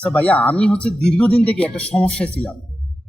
আচ্ছা ভাইয়া, আমি হচ্ছে দীর্ঘদিন থেকে একটা সমস্যায় ছিলাম।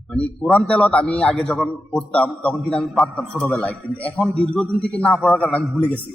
মানে কোরআন তেলত আমি আগে যখন পড়তাম, তখন কিন্তু আমি পারতাম ছোটবেলায়। কিন্তু এখন দীর্ঘদিন থেকে না পড়ার কারণে আমি ভুলে গেছি।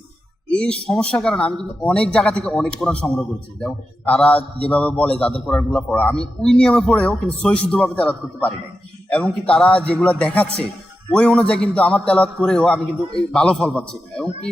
এই সমস্যার কারণে আমি কিন্তু অনেক জায়গা থেকে অনেক কোরআন সংগ্রহ করছি। যেমন তারা যেভাবে বলে তাদের কোরআনগুলো পড়া। আমি ওই নিয়মে পড়েও কিন্তু সই শুদ্ধভাবে তেলাত করতে পারি না এবং কি তারা যেগুলো দেখাচ্ছে, ওই অনুযায়ী কিন্তু আমার তেলাওয়াত করেও আমি কিন্তু ভালো ফল পাচ্ছি না। এবং কি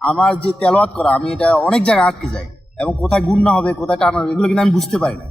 আমার যে তেলাওয়াত করা, আমি এটা অনেক জায়গায় আটকে যাই। এবং কোথায় গুণ হবে, কোথায় টানা হবে, এগুলো কিন্তু আমি বুঝতে পারি না।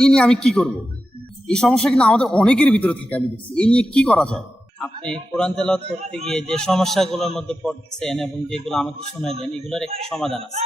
এই নিয়ে আমি কি করব? এই সমস্যা কিন্তু আমাদের অনেকের ভিতরে থেকে আমি দেখছি। এই নিয়ে কি করা যায়? আপনি কোরআন তেলাওয়াত করতে গিয়ে যে সমস্যাগুলোর মধ্যে পড়ছেন এবং যেগুলো আমাকে শুনাইলেন, এগুলোর একটা সমাধান আছে।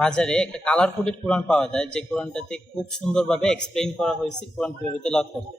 বাজারে একটা কালার কোডেড কোরআন পাওয়া যায়, যে কোরআনটাতে খুব সুন্দরভাবে এক্সপ্লেইন করা হয়েছে কোরআন কীভাবে তেলাওয়াত করতে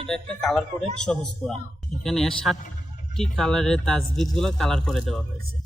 এটা একটা কালার কোডেড সবুজ কোরআন। এখানে ষাটটি কালারের তাজবিদগুলো কালার করে দেওয়া হয়েছে।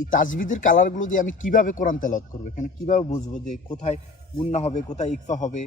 এই তাজবিদের কালারগুলো দিয়ে আমি কীভাবে কোরআন তেলাওয়াত করব? এখানে কীভাবে বুঝব যে কোথায় গুন্না হবে, কোথায় ইকফা হবে?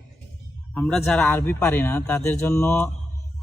আমরা যারা আরবি পারি না, তাদের জন্য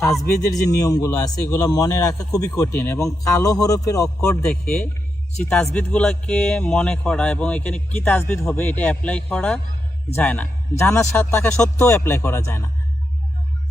তাজবিদের যে নিয়মগুলো আছে, এগুলো মনে রাখা খুবই কঠিন এবং কালো হরফের অক্ষর দেখে সেই তাজবিদগুলোকে মনে করা এবং এখানে কি তাজবিদ হবে এটা অ্যাপ্লাই করা যায় না। সাথে থাকা সত্ত্বেও অ্যাপ্লাই করা যায় না।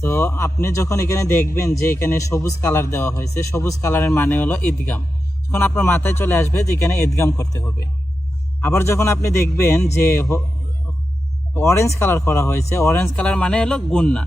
তো আপনি যখন এখানে দেখবেন যে এখানে সবুজ কালার দেওয়া হয়েছে, সবুজ কালারের মানে হলো ঈদগাম। তখন আপনার মাথায় চলে আসবে যে এখানে ঈদগাম করতে হবে। আবার যখন আপনি দেখবেন যে অরেঞ্জ কালার করা হয়েছে অরেঞ্জ কালার মানে হলো গুন্না।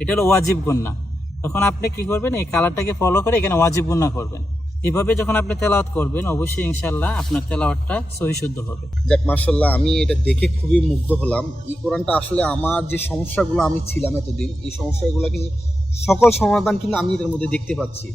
এটা হলো ওয়াজিব গুন্না। তখন আপনি কি করবেন, এই কালারটাকে ফলো করে এখানে ওয়াজিব গুন্না করবেন। এভাবে যখন আপনি তেলাওয়াত করবেন, অবশ্যই ইনশাল্লাহ আপনার তেলাওয়াতটা সহি শুদ্ধ হবে। যাক মার্শাল্লাহ আমি এটা দেখে খুবই মুগ্ধ হলাম। এই কোরআনটা আসলে আমার যে সমস্যাগুলো আমি ছিলাম এতদিন, এই সমস্যাগুলো কিন্তু সকল সমাধান কিন্তু আমি এটার মধ্যে দেখতে পাচ্ছি।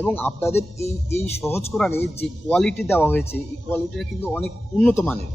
এবং আপনাদের এই এই সহজ কোরআনে যে কোয়ালিটি দেওয়া হয়েছে, এই কোয়ালিটিটা কিন্তু অনেক উন্নত মানের।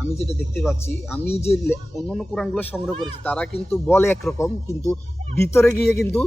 আমি যেটা দেখতে পাচ্ছি, আমি যে অন্যান্য কোরআনগুলো সংগ্রহ করেছি, তারা কিন্তু বলে একরকম, কিন্তু ভিতরে গিয়ে কিন্তু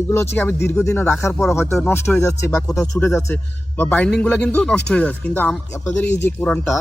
এগুলো হচ্ছে কি আমি দীর্ঘদিন রাখার পরে হয়তো নষ্ট হয়ে যাচ্ছে বা কোথাও ছুটে যাচ্ছে বা বাইন্ডিংগুলো কিন্তু নষ্ট হয়ে যাচ্ছে। কিন্তু আপনাদের এই যে কোরআনটা,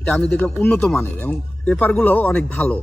এটা আমি দেখলাম উন্নত মানের এবং পেপারগুলো অনেক ভালো।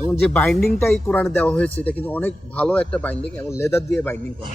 এবং যে বাইন্ডিংটা এই কোরআনে দেওয়া হয়েছে, এটা কিন্তু অনেক ভালো একটা বাইন্ডিং এবং লেদার দিয়ে বাইন্ডিং করা।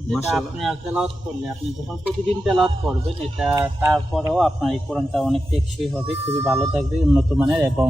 যেটা আপনি তেলাওয়াত করলে আপনি যখন প্রতিদিন তেলাওয়াত করবেন এটা তারপরেও আপনার এই কোরআনটা অনেক টেকসই হবে খুবই ভালো থাকবে উন্নত মানের এবং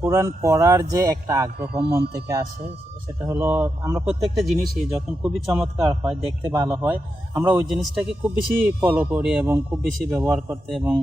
কোরআন পড়ার যে একটা আগ্রহ মন থেকে আসে সেটা হলো আমরা প্রত্যেকটা জিনিসই যখন খুবই চমৎকার হয় দেখতে ভালো হয় আমরা ওই জিনিসটাকে খুব বেশি ফলো করি এবং খুব বেশি ব্যবহার করতে এবং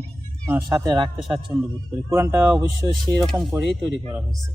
সাথে রাখতে স্বাচ্ছন্দ্য বোধ করি। কোরআনটা অবশ্যই সেই রকম করেই তৈরি করা হয়েছে।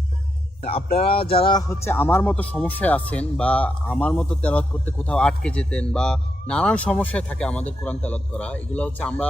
আপনারা যারা হচ্ছে আমার মতো সমস্যায় আছেন বা আমার মতো তেলাওয়াত করতে কোথাও আটকে যেতেন বা নানান সমস্যায় থাকে আমাদের কোরআন তেলাওয়াত করা, এগুলো হচ্ছে আমরা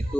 একটু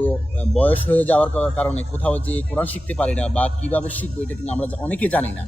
বয়স হয়ে যাওয়ার কারণে কোথাও যে কোরআন শিখতে পারি না বা কীভাবে শিখব এটা কিন্তু আমরা অনেকে জানি না।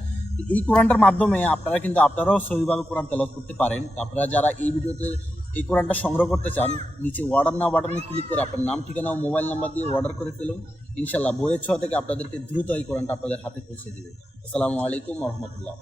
এই কোরআনটার মাধ্যমে আপনারা কিন্তু, আপনারাও সহিভাবে কোরআন তেলাওয়াত করতে পারেন। আপনারা যারা এই ভিডিওতে এই কোরআনটা সংগ্রহ করতে চান, নিচে অর্ডার নাও বাটনে ক্লিক করে আপনার নাম, ঠিকানা ও মোবাইল নাম্বার দিয়ে অর্ডার করে ফেলুন। ইনশাল্লাহ বইয়ের ছোঁয়া থেকে আপনাদেরকে দ্রুত এই কোরআনটা আপনাদের হাতে পৌঁছে দেবে। আসসালামু আলাইকুম রহমতুল্লাহ।